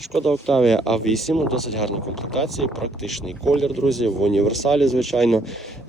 Шкода Октавія А8, досить гарні комплектації, практичний колір, друзі, в універсалі, звичайно.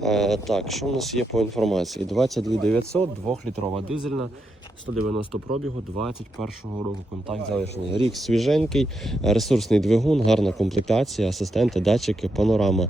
Е, так, що в нас є по інформації? 22 900, 2-літрова дизельна, 190 пробігу, 21-го року. Контакт залишений. Рік свіженький, ресурсний двигун, гарна комплектація, асистенти, датчики, панорама.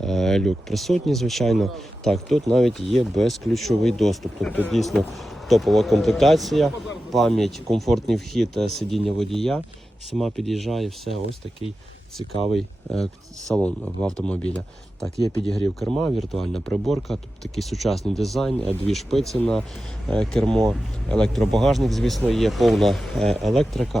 Е, люк присутній, звичайно. Так, тут навіть є безключовий доступ. Тобто дійсно топова комплектація, пам'ять, комфортний вхід е, сидіння водія. Сама під'їжджає, все, ось такий цікавий е, салон в автомобіля. Так, є підігрів керма, віртуальна приборка, тобто такий сучасний дизайн, е, дві шпиці на е, кермо, електробагажник, звісно, є повна електрика,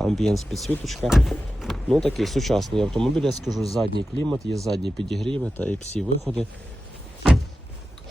амбієнс підсвіточка. Ну такий сучасний автомобіль, я скажу, задній клімат, є задні підігріви та і всі виходи.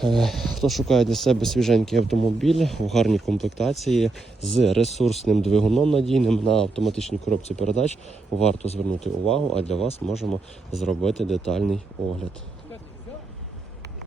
Е, Хто шукає для себе свіженький автомобіль в гарній комплектації з ресурсним двигуном надійним на автоматичній коробці передач, варто звернути увагу, а для вас можемо зробити детальний огляд.